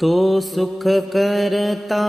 तो सुख करता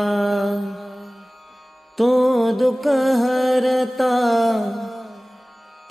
तो दुःख हरता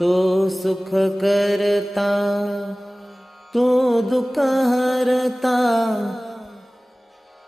तो सुख करता तो दुःख हरता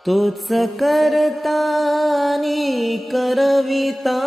तूच करता आणि करविता।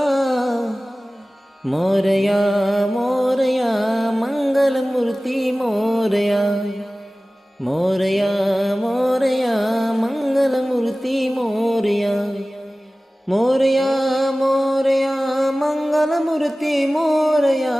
मोरया मोरया मंगलमूर्ती मोरया मोरया मोरया मंगलमूर्ती मोरया. मोरया मोरया मंगलमूर्ती मोरया.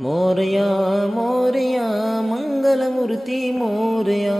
मोरया मोरया मंगलमूर्ती मोरया.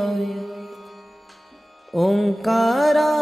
ओंकारा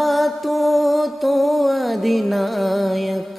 तो तो अधिनायक.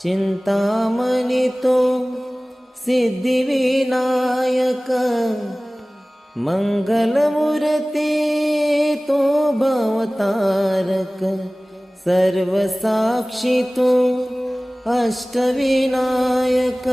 चिंतामणी तो सिद्धिविनायक. मंगलमूर्ती तो भवतारक सर्वसाक्षी तु अष्टविनायक.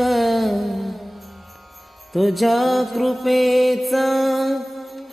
तुझ्या कृपेचा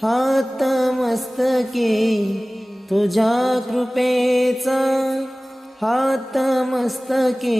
हात मस्तके तुझ्या कृपेचा हात मस्तके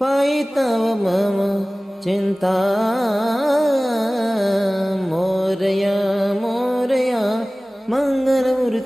पायतव मम चिंता.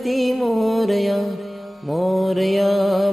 मंगलमूर्ती मोरया मोरया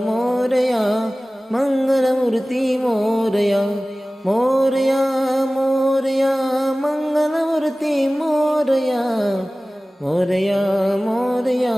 मोरया मंगलमूर्ती मोरया मोरया मोरया मंगलमूर्ती मोरया मोरया मोरया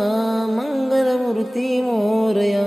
मंगलमूर्ती मोरया।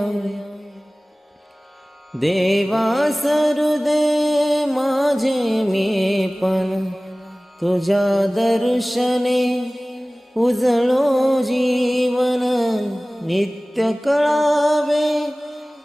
देवा सरुदे माझे मी पण तुझ्या दर्शने उजळो जीवन नित्य कळावे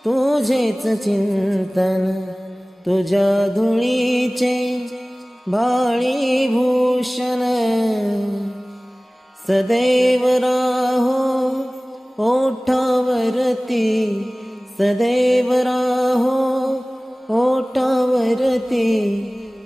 तुझेच चिंतन तुझ्या धुळीचे भाळी भूषण सदैव राहो ओठावरती सदैव राहो ओठावरती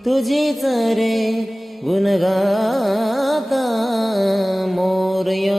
तुझीच रे गुणगाता मोरया मोरया.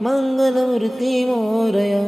மங்களமுருத்தி மோரையா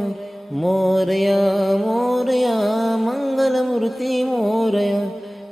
மோரையா மோரையா மங்களமுருத்தி மோரையா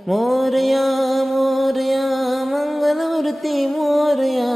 மோரையா மோரையா மங்களமுருத்தி மோரையா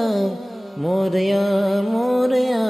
மோரையா மோரையா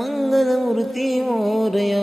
மங்களமுருத்தி மோரையா